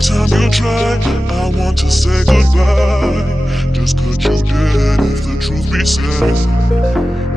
time you try, I want to say goodbye. Just could you did if the truth be said?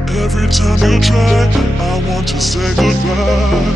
Every time you try, I want to say goodbye.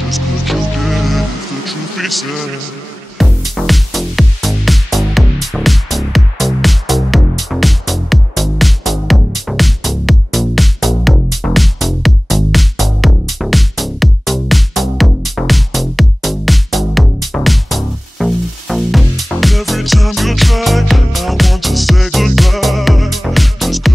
Just could you did if the truth be said?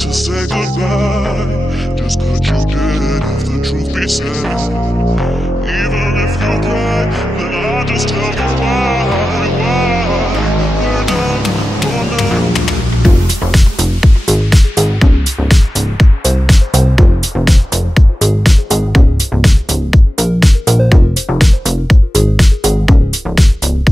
to say goodbye. Just could you get it if the truth be said? Even if you cry, then I'll just tell you why.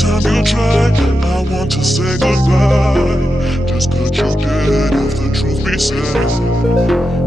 time you try, I want to say goodbye. Just cause you did, if the truth be said.